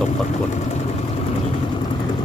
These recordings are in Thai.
ตกปรากฏ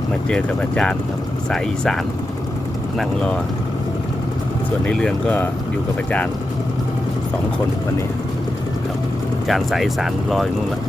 มาเจอกับอาจารย์ครับสายอีสานนั่งรอ ส่วนในเรื่องก็อยู่กับอาจารย์สองคนวันนี้ครับอาจารย์สายอีสานรออยู่นู่นละ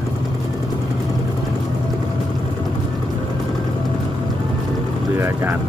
เรืออาจารย์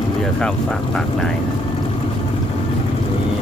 มีเรือข้ามฝากปากนายนะนี่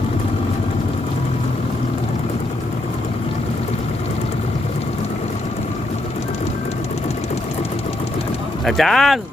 อาจารย์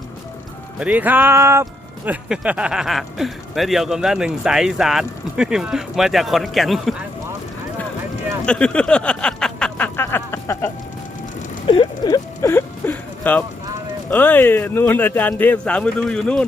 สวัสดีครับนาเดียวกับน้าหนึ่งสายสารมาจากขอนแก่นครับ เอ้ย นู่นอาจารย์เทพสามมาดูอยู่นู่น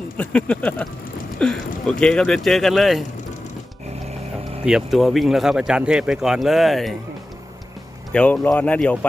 โอเคครับเดี๋ยวเจอกันเลย เตรียมตัววิ่งแล้วครับ อาจารย์เทพไปก่อนเลย เดี๋ยวรอนะเดี๋ยวไป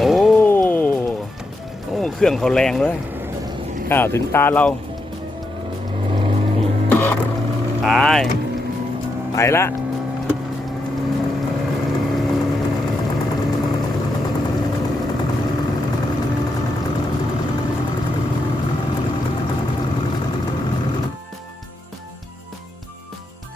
โอ้โอ้ เครื่องเขาแรงเลยข้าวถึงตาเราไปไปละ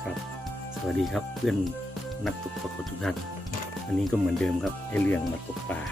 ครับสวัสดีครับเพื่อนนักตกปลากดทุกท่านวันนี้ก็เหมือนเดิมครับไอเรื่องมาตกปลา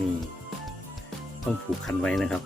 นี่ต้องผูกคันไว้นะครับ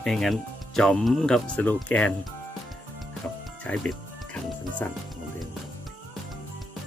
ไม่งั้นจอมครับสโลแกน ครับใช้เบ็ดคันสั้นๆเหมือนเดิมครับ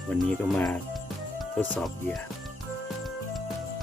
วันนี้ก็มาทดสอบเหยื่อ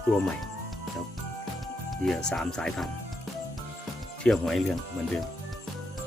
ตัวใหม่ครับเหยื่อสามสายพันธุ์เชื่อหวยเรื่องเหมือนเดิม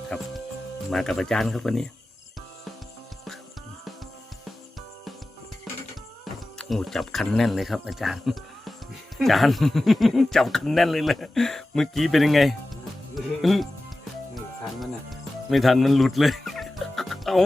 ครับ มากับอาจารย์ครับวันนี้โอ้จับคันแน่นเลยครับอาจารย์ จารย์จับคันแน่นเลยเลยเมื่อกี้เป็นยังไง นี่ทันมันอะไม่ทันมันหลุดเลย เอา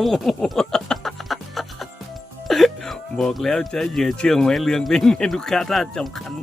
บอกแล้วใช้เหยื่อเชื่องไว้เรืองเป็นไงลูกค้าถ้าจับคัน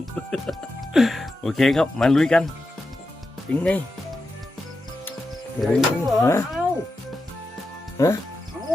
โอเคครับ มาลุยกันเป็นไงโอ้ยฮะเอาฮะเอา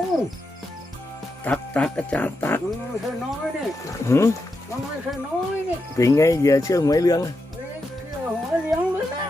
ตักตักอาจารย์ตักมันไม่เคยน้อยนี่หืม มันไม่เคยน้อยนี่เป็นไงเหยื่อเชื่องไว้เรือง เลี้ยงเชื่อหัวเลี้ยงเลยนะ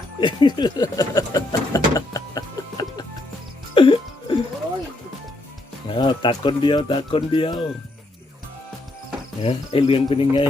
โอ้ยอ้าวตักคนเดียวตักคนเดียวนะไอเรืองเป็นยังไง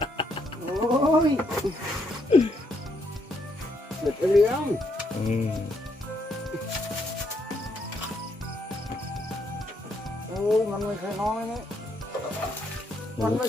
โ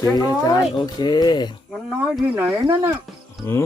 เคใช่น้อยอาจารย์โอเค มันน้อยที่ไหนนั่นน่ะหืม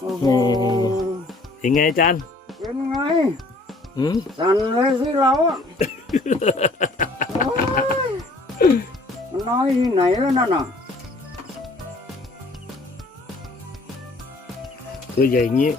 โอ้โหเป็นไงอาจารย์เป็นไงหืมสั่นเลยสิเราอะโอ้ยมันน้อยที่ไหนแล้วนั่นน่ะตัวใหญ่อย่างนี้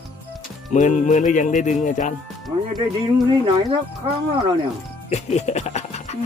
มืนมืนหรือยังได้ดึงอาจารย์มันจะได้ดินที่ไหนสักครั้งแล้วเราเนี่ยอื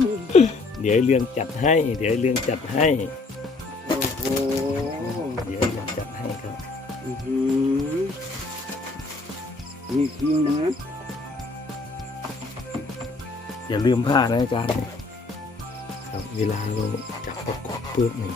ม เดี๋ยวไอ้เรื่องจัดให้ เดี๋ยวไอ้เรื่องจัดให้ โอ้โหเดี๋ยวไอ้เรื่องจัดให้ครับอื้อหือนี่จริงนะอย่าลืมผ้านะอาจารย์ครับเวลาเราจับประกอบปุ๊บนี่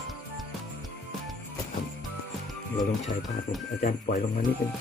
ครับเราต้องใช้ผ้าผมอาจารย์ปล่อยลงมานิดนึง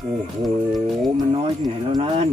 โอ้โห มันน้อยที่ไหนแล้วนั่น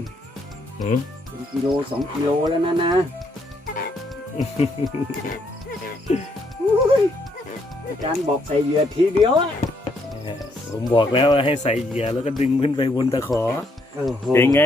หืม เป็นกิโลสองกิโลแล้วนะนะอุ้ยอาจารย์บอกใส่เหยื่อทีเดียวอะเอ่อผมบอกแล้วว่าให้ใส่เหยื่อแล้วก็ดึงขึ้นไปบนตะขอโอ้โหเป็นไง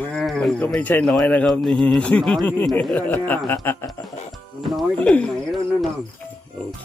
แม่มันก็ไม่ใช่น้อยนะครับนี่ มันน้อยที่ไหนแล้วเนี่ยมันน้อยที่ไหนแล้วนั่นน่ะโอเค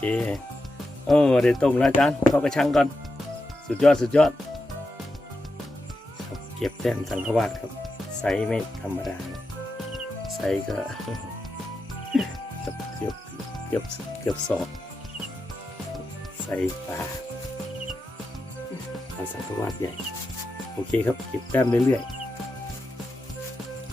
โอ้เดี๋ยวตรงแล้วอาจารย์เข้ากระชังก่อน สุดยอดสุดยอดครับเก็บแต้มสังขวาดครับ ไซส์ไม่ธรรมดาไซส์ก็เกือบเกือบเกือบสองไซส์ปลาปลาสังขวาดใหญ่ โอเคครับเก็บแต้มเรื่อยๆ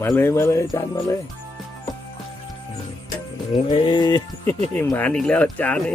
มาเลยมาเลยจารย์มาเลยโอ้ยหมานอีกแล้วจารย์นี่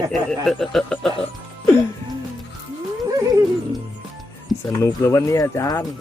สนุกเลยวันนี้อาจารย์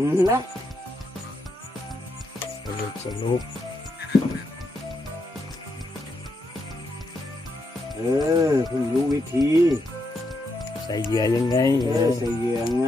มันละสนุกสนุก เออเพิ่งรู้วิธี ใส่เหยื่อยังไงเออใส่เหยื่อไง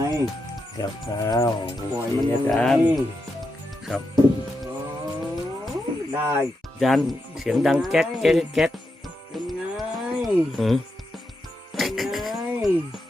ครับอ้าวโอปล่อยเคมันยัอางไงจารย์ครับอ๋อได้อาจารย์เสียงดังแก๊กแก๊กแก๊กเป็นไงหืม เป็นไงหืม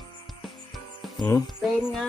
เป็นไง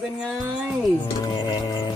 เป็นไงแหม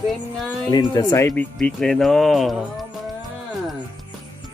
เป็นไงเล่นแต่ไซส์บิ๊กบิ๊กเลยเนาะเอามา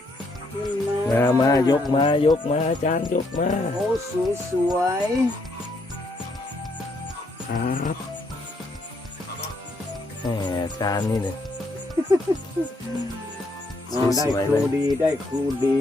ขึ้นมามามายกมายกมาอาจารย์ยกมา โอ้สวยสวยครับแหมอาจารย์นี่เนี่ยๆอ๋อได้สวยคๆเลรูยดีได้ครูดี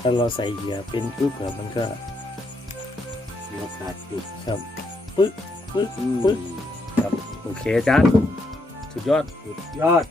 ถ้าเราใส่เหยื่อเป็นปุ๊บอะมันก็ มีโอกาสจุดครับปึ๊กปึ๊กอืมปึ๊กครับโอเคอาจารย์สุดยอดสุดยอด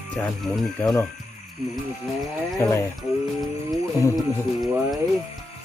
อาจารย์หมุนอีกแล้วเนาะหมุนอีกแล้วอะไรโอ้ยอันนี้สวย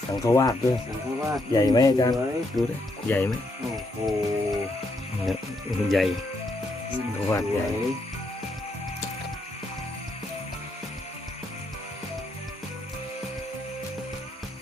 สังฆวาสด้วยสังฆวาสใหญ่ไหมอาจารย์สวดูดิใหญ่ไหมโอ้โหเนี่ยใหญ่สังฆวาสใหญ่สวย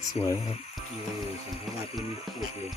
สวยครับ เออสังฆวาสที่นี่โคตรเลย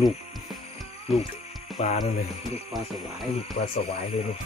ลูก ลูกปลานั่นเลยลูกปลาสวายลูกปลาสวายเลยลูก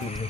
ดูดิ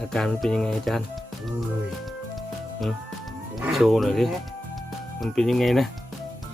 อาการมันเป็นยังไงอาจารย์เอ้ยหืมโชว์หน่อยดิมันเป็นยังไงนะ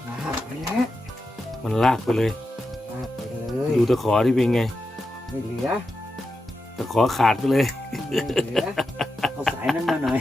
ลากไปแล้วมันลากไปเลยลากไปเลยดูตะขอที่เป็นไง ไม่เหลือตะขอขาดไปเลย ไม่เหลือเอาสายนั้นมาหน่อย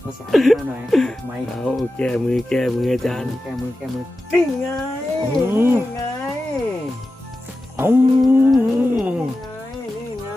เอาสายนั้นมาหน่อยบอกไม่เอาแก้มือแก้มืออาจารย์ แก้มือแก้มือนี่ไงโอ้ นี่ไงเอานี่ไง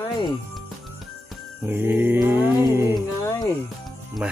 นี่นี่ไงมา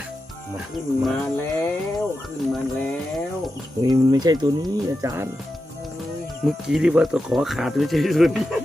มาขึ้นมาแล้ว ขึ้นมาแล้วนี่มันไม่ใช่ตัวนี้อาจารย์ เอ้ยเมื่อกี้ที่ว่าตะขอขาดไม่ใช่ตัวนี้นี่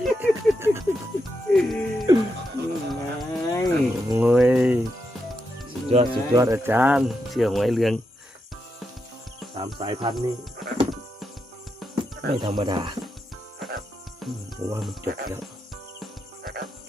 ยอดสุดยอดอาจารย์ เชื่อหวยเรืองสามสายพันธุ์นี่ไม่ธรรมดาอืมผมว่ามันจบแล้ว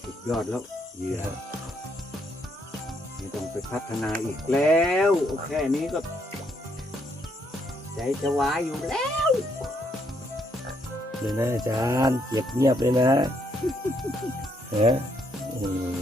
สุดยอดแล้วเหยื่อไม่ต้องไปพัฒนาอีกแล้วแค่นี้ก็ใจจะวายอยู่แล้วเลยนะอาจารย์เก็บเงียบเลยนะฮะอืม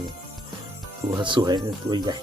ตัวสวยนะตัวใหญ่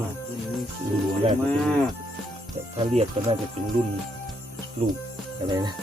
ว่าที่นี่สดูวยได้มากแต่ถ้าเรียกก็น่าจะเป็นรุ่นลูกอะไรนะ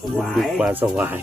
สรุ่นวาลูยกปลาสวาย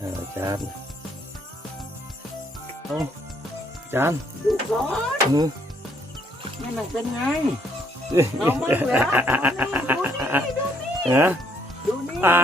อ่าอาจารย์เอาอาจารย์ดูก่อนอืมนี่มันเป็นไง น้องมึงเหรอดูนี่ดูนี่ฮะดูนี่อ้า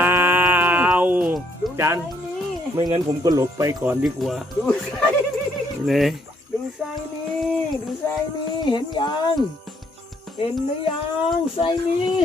วดูจานไส้นี่ไม่งั้นผมก็หลบไปก่อนดีกว่าดูไส้นี่เนี่ยดูไส้นี่ดูไส้นี่เห็นยังเห็นหรือยังไส้นี่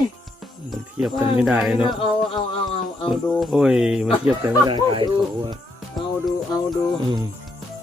มันเทียบกันไม่ได้เลยเนาะเอาเอาเอาเอาเอาดูโอ้ยมันเทียบกันไม่ได้ใครเขาว่าเอาดูเอาดูอืม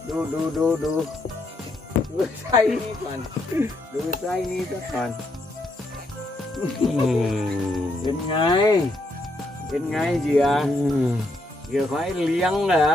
ดูดูดูดูดูไส้นี่ก่อนดูไส้นี่ซะก่อนอืม เป็นไง เป็นไงเหยื่ออืมเหยื่อเขาให้เลี้ยงเหรอ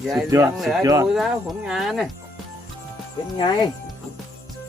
เหยื่อให้สุดยเลี้อยดงเหรสุอดยอดดูแล้วผลงานน่ะเป็นไง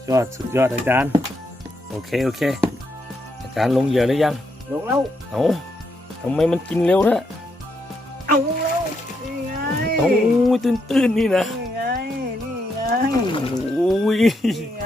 ยอดสุดยอดอาจารย์ โอเคโอเค อาจารย์ลงเหยื่อหรือยัง ลงแล้วเอาทำไมมันกินเร็วนะเอาแล้วนี่ไงโอ้ยตื้นตื้นๆนี่นะนี่ไงนี่ไงโอ้ยนี่ไง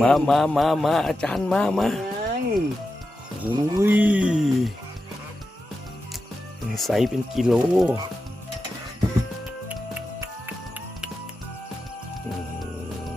มามามามาอาจารย์มามานี่ไงโอ้ยใสเป็นกิโลอื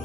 ม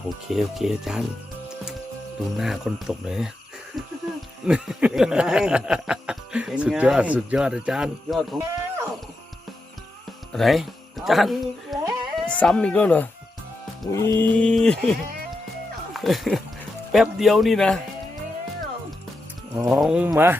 โอเค โอเคอาจารย์ดูหน้าคนตกเลยเนี่ยเป็นไงเป็นสุดไงยอด สุดยอดอาจารย์ยอดของอะไรอาจารย์เอีกแล้วซ้ำอีกแล้วเหรอ อุ้ยแป๊บเดียวนี่นะอ๋อมา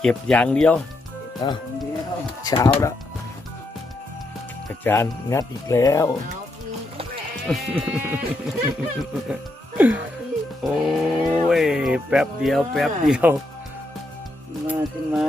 เก็บอย่างเดียวเอาเดียวเช้าแล้วอาจารย์งัดอีกแล้ว โอ้ย แป๊บเดียว แป๊บเดียวขึ้นมาขึ้นมา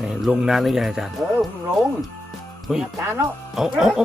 นี่ลงนานหรือยังอาจารย์ เออคุณลงเฮ้ยอาการแล้วเอาเอาเอา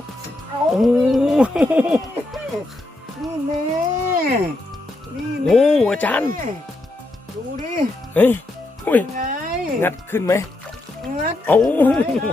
เอาโอ้นี่แน่นี่โหแน่อาจารย์ ดูดิเฮ้ยเฮ้ยไงงัดขึ้นไหมงัดเอา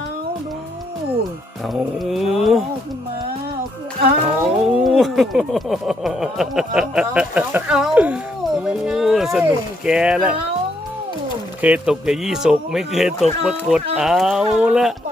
เอาดูเอาเอาขึ้นมาเอาขึ้นเอาเอาเอาเอาเอาเอาโอ้เป็นไงสนุกแกแล้วเอาเคยตกอย่ายี่สกไม่เคยตกปรากฏเอาละเบาเบา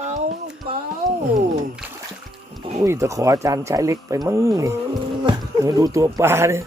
อุ้ยแต่ขออาจารย์ใช้เล็กไปมั้งนี่มาดูตัวปลาเนี่ย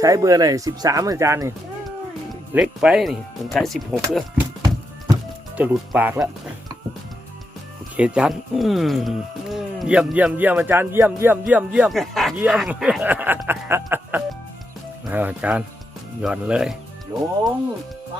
ใช้เบอร์อะไรสิบสามอาจารย์นี่เล็กไปนี่มันใช้สิบหกเลยจะหลุดปากแล้วโอเคอาจารย์อืมเยี่ยมเยี่ยมเยี่ยมอาจารย์เยี่ยมเยี่ยมเยี่ยมเยี่ยมเยี่ยมเอาอาจารย์หย่อนเลยลงไป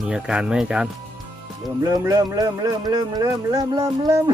มีอาการไหมอาจารย์เริ่มเริ่มเริ่มเริ่มเริ่มเริ่มเริ่มเริ่มเริ่มเริ่ม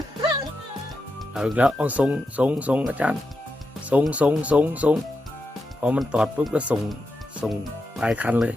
เอาอีกแล้วเอาทรงทรงทรงอาจารย์ทรงทรงทรงทรงพอมันตอดปุ๊บก็ส่งส่งปลายคันเลย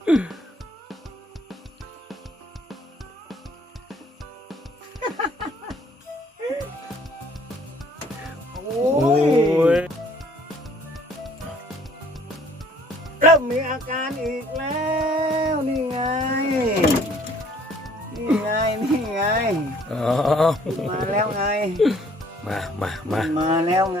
แล้วไง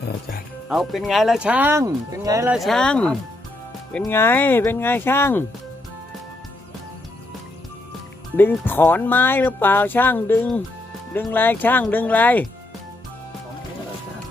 อาจารย์ เอาเป็นไงละช่าง เป็นไงละช่าง เป็นไง เป็นไงช่าง ดึงถอนไม้หรือเปล่าช่างดึง ดึงไรช่างดึงไร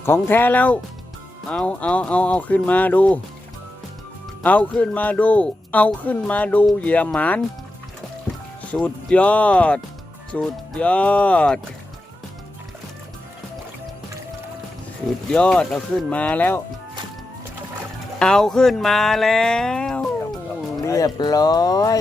ของแท้แล้ว เอาเอาเอาเอาขึ้นมาดู เอาขึ้นมาดู เอาขึ้นมาดูเหยี่ยหมันสุดยอด สุดยอด สุดยอดเอาขึ้นมาแล้ว เอาขึ้นมาแล้ว เรียบร้อย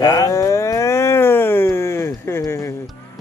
เออ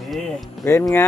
นี่เป็นไง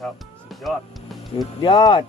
ครับสุดยอดสุดยอด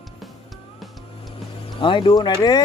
เอาให้ดูหน่อยดิ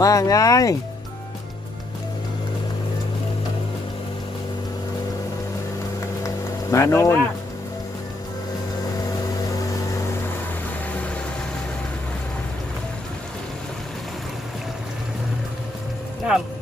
ว่าไง มาโน่น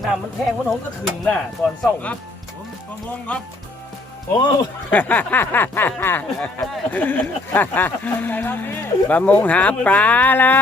น้ำน้ำมันแพงมันผมก็ขึ้นหน้าก่อนเศร้าครับ ผมประมงครับโอ้ประมงหาปลาล่ะ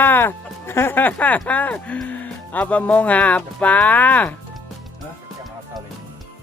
เอาประมงหาปลา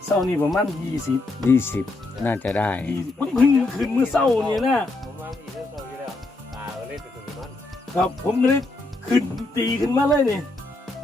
เศร้านี่ประมาณยี่สิบยี่สิบน่าจะได้ยี่สิบมันเพิ่งขึ้นมือเศร้าเนี่ยนะผมมาอีกเรื่องโตอยู่แล้วตาก็เล่นไปถึงมันครับผมก็เลยขึ้นตีขึ้นมาเลยนี่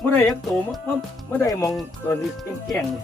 ไม่ได้ยักโตมันมันไม่ได้มองตอนนี้แก่งๆนี่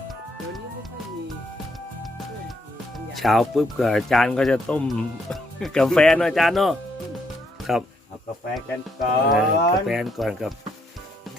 เช้าปุ๊บก็อาจารย์ก็จะต้มกาแฟเนาะอาจารย์เนาะครับเอากาแฟกันก่อเออกานแฟก่อนกับ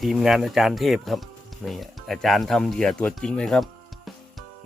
ทีมงานอาจารย์เทพครับนี่อาจารย์ทำเหยื่อตัวจริงเลยครับ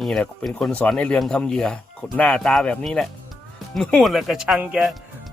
นี่แหละเป็นคนสอนในเรื่องทำเหยื่อคนหน้าตาแบบนี้แหละนู่นแหละกระชังแก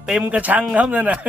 เต็มกระชังครับนั่นนะ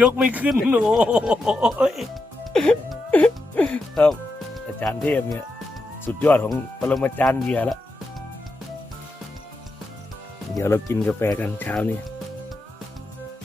ยกไม่ขึ้นโอ้ย ครับอาจารย์เทพเนี่ยสุดยอดของปรมาจารย์เหยื่อแล้ว เดี๋ยวเรากินกาแฟกันเช้านี้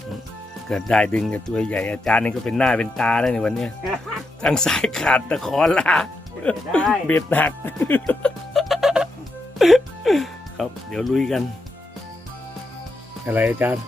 อืมเกิดได้ดึงกับตัวใหญ่อาจารย์นี่ก็เป็นหน้าเป็นตาแล้วในวันเนี้ยทั้งสายขาดตะขอลาได้เบ็ดหนัก ครับเดี๋ยวลุยกัน อะไรอาจารย์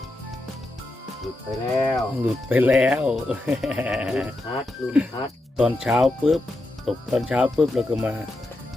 หลุดไปแล้ว หลุดไปแล้วรุ่นคัดรุ่นคัด ตอนเช้าปุ๊บตกตอนเช้าปุ๊บเราก็มา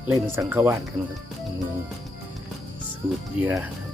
เล่นสังฆวาสกันครับอืมสูตรเหยื่อครับ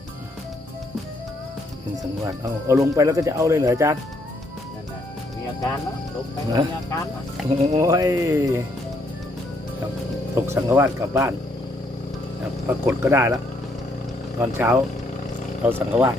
เล่นสังฆวาสเอาเอาลงไปแล้วก็จะเอาเลยเหรออาจารย์นั่นน่ะมีอาการเนาะลงไปฮะมีอาการเนาะโอ้ยครับตกสังฆวาสกลับบ้านครับปรากฏก็ได้แล้วตอนเช้าเราสังฆวาส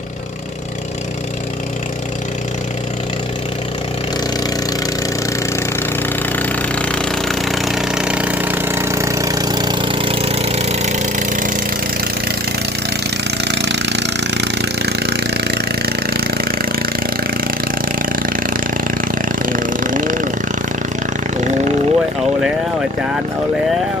โอ้ยเอาแล้ว อาจารย์เอาแล้ว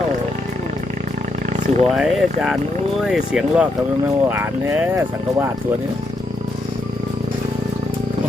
สวยอาจารย์โอ้ยเสียงลอกกับมันหวานแท้สังฆวาสตัวนี้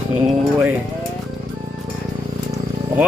โอ้ยโอ้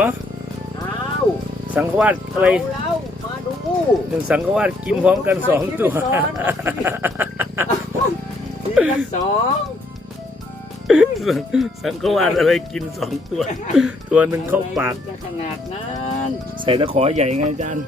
อ้าวสังฆวาสอะไรเอาแล้วมาดูหนึ่งสังฆวาสกินพร้อมกันสองตัวทีละสองสังฆวาสอะไรกินสองตัว ตัวหนึ่งเข้าปากจะขนาดนั้น ใส่ตะขอใหญ่ไงอาจารย์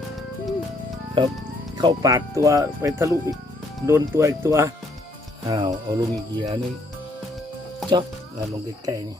ครับเข้าปากตัวไปทะลุอีกโดนตัวอีกตัวอ้าวเอาลงอีกเหยียหนึงจ๊อบแล้วลงใกล้ๆนี่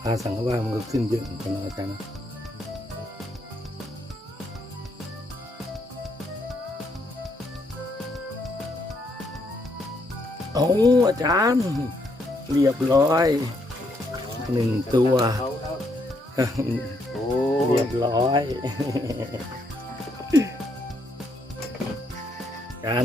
พาสังฆวาสมันก็ขึ้นเยอะเหมือนกันนะอาจารย์ โอ้อาจารย์ เรียบร้อยหนึ่งตัวเอาแล้วโอ้เรียบร้อยการ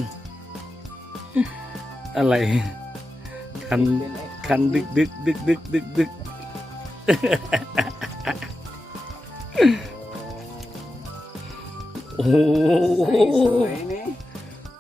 อะไรคันคันดึกดึกดึกดึกดึกดึกโอ้โหสวยนี่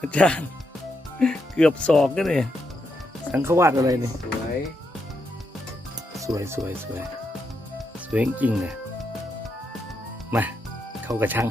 อาจารย์ เกือบศอกกันเลย สังขวาดอะไรเนี่ยสวย สวยสวยสวย สวยจริงๆเลยมา เข้ากระชัง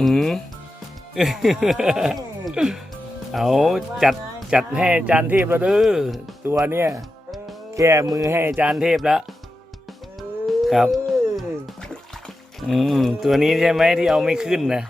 อืมเอาจัดจัดให้อาจารย์เทพแล้วเด้อตัวเนี้ยแก้มือให้อาจารย์เทพแล้วครับ อืม ตัวนี้ใช่ไหมที่เอาไม่ขึ้นนะ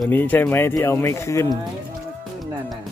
ตัวนี้ใช่ไหมที่เอาไม่ขึ้น เอาไม่ขึ้นนั่นน่ะ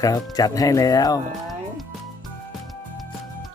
ครับ จัดให้แล้วไป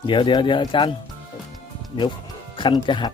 เดี๋ยวเดี๋ยวเดี๋ยวอาจารย์ เดี๋ยวคันจะหัก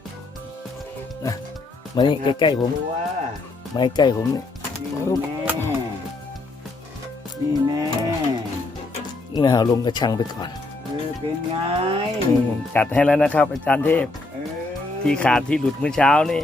นะมานี่ใกล้ๆผมตัวมาใกล้ๆผมเนี่ยนี่แน่นี่แน่นี่เอาลงกระชังไปก่อนเออเป็นไงอืมจัดให้แล้วนะครับ อาจารย์เทพ เออที่ขาดที่หลุดเมื่อเช้านี่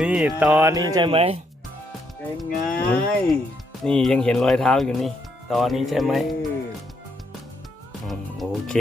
นี่ตอนนี้ใช่ไหมเป็นไงนี่ยังเห็นรอยเท้าอยู่นี่ ตอนนี้ใช่ไหมเอออืมโอเค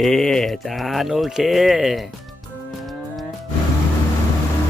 อาจารย์โอเค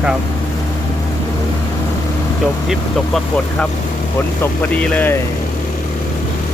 ครับ จบทริปจบปรากฏครับฝนตกพอดีเลย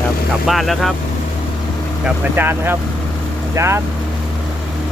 ครับกลับบ้านแล้วครับ กับอาจารย์ครับ อาจารย์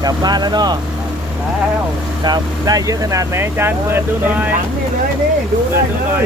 กลับบ้านแล้วเนาะ แล้วครับได้เยอะขนาดไหนอาจารย์เปิดดูหน่อยเต็มถังนี่เลยนี่ดูเปิได้ดดูเลหน่อยย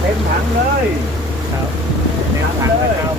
เต็มถังเลยครับเดี๋ยวถังนะครับ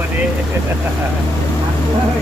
วันนี้ถังเลย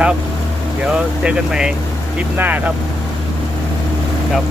ครับ เดี๋ยวเจอกันใหม่คลิปหน้าครับ ครับ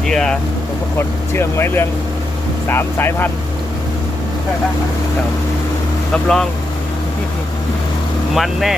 เหยื่อผมก็ขนเชื่องไว้เรื่องสามสายพันธุ์ครับรับรอง มันแน่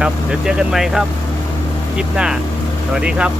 ครับ เดี๋ยวเจอกันใหม่ครับคลิปหน้า สวัสดีครับ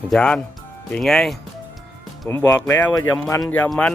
อาจารย์เป็นไง ผมบอกแล้วว่าอย่ามัน อย่ามัน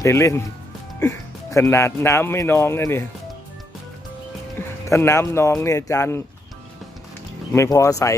ไปเล่น ขนาดน้ำไม่นองนะเนี่ย ถ้าน้ำนองเนี่ยอาจารย์ไม่พอใส่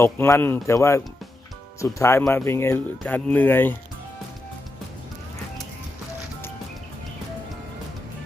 ตกมันแต่ว่าสุดท้ายมาเป็นไงอาจารย์เหนื่อย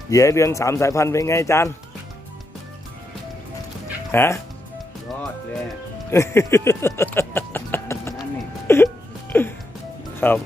เหยียเรืองสามสายพันธุ์เป็นไงอาจารย์ฮะยอดเลย นั่นนี่ครับ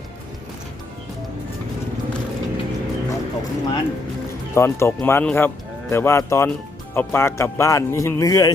ตอนตกมันครับ แต่ว่าตอนเอาปลากลับบ้านนี่เหนื่อย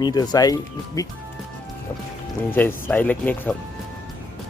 มีแต่ไซส์บิ๊กครับมีใช่ไซส์เล็กๆครับ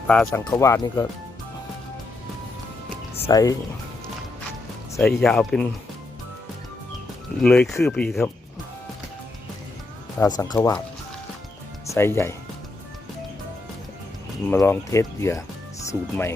ปลาสังขวาดนี่ก็ไซส์ไซส์ยาวเป็นเลยคืบอีกครับปลาสังขวาดไซส์ใหญ่ มาลองเทสเหยื่อสูตรใหม่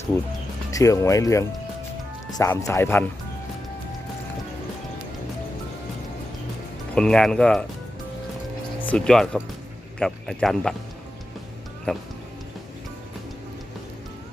สูตรเชื่อหวยเรือง สามสายพันธุ์ ผลงานก็สุดยอดครับกับอาจารย์บัตรครับ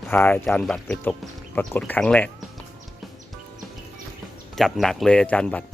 พาอาจารย์บัตรไปตกปรากฏครั้งแรก จัดหนักเลยอาจารย์บัตร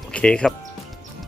โอเคครับ